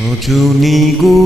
সজনী গো।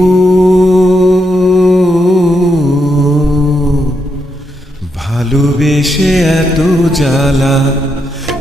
ভালোবেসে এত জ্বালা,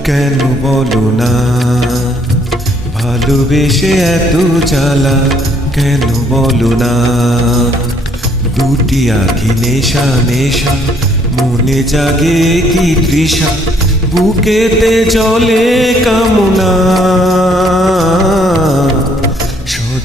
কেন বলো না? ভালোবেসে এত জ্বালা, কেন বলো না? দুটি আঁখি নেশা নেশা, মনে জাগে কি তৃষা, বুকেতে জলে কামনা।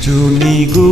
সজনী গো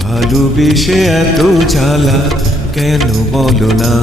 ভালোবেসে এত জ্বালা কেন বলো না?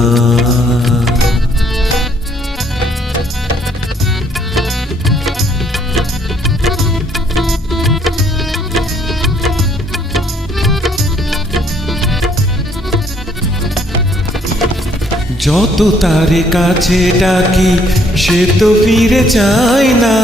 যত তারে কাছে ডাকি, সে তো ফিরে চায় না।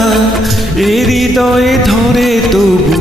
এ হৃদয়ে ধরে তবু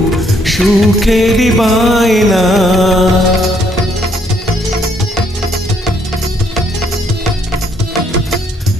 সুখেরই বায়না।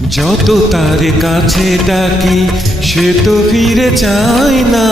যত তারে কাছে ডাকি, সে তো ফিরে চায় না।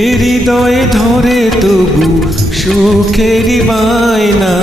এ হৃদয়ে ধরে তবু সুখেরই বায়না।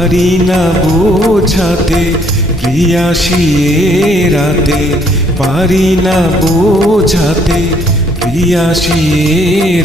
পারি না বোঝাতে প্রিয়া রাতে পারি না বোঝাতে প্রিয়া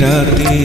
রাতে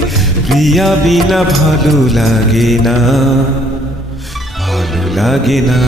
প্রিয়া বিনা ভালো লাগে না, ভালো লাগে না।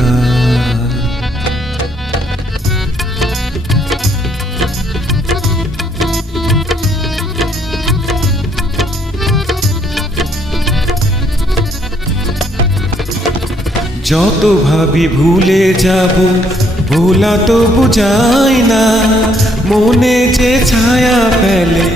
যত ভাবি ভুলে যাব, ভোলা তো বুঝায় না। মনে যে ছায়া ফেলে,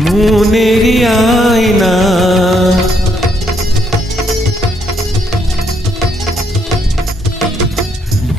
মনেরই আয়না।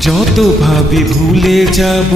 যত ভাবি ভুলে যাব,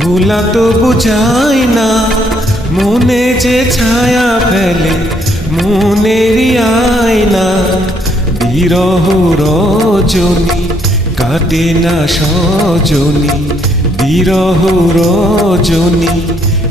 ভোলা তো বুঝায় না। মনে যে ছায়া ফেলে, মনেরই আয়না। বিরহ রজনী, কাটে না সজনী। বিরহ রজনী,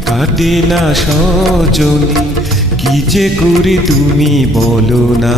কাটে না সজনী। কি যে করি তুমি বলো না।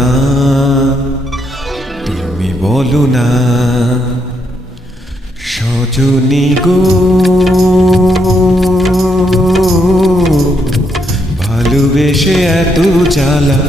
তুমি বলো না। সজনী গো, ভালোবেসে এত জ্বালা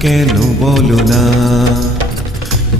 কেন বলো না?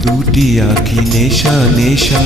দুটি আঁকি নেশা নেশা,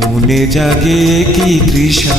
মনে জাগে কি তৃষা,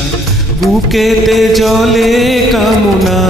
বুকেতে জলে কামনা।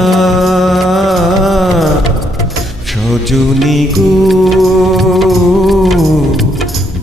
সজনী গো,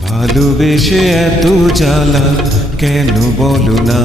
ভালোবেসে এত জ্বালা কেন বলো না?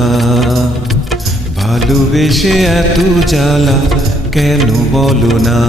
ভালোবেসে এত জ্বালা কেন বলো না?